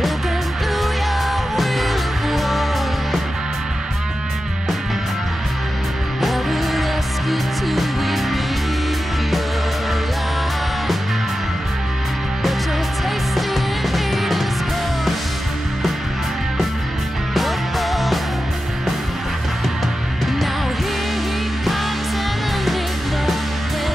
Look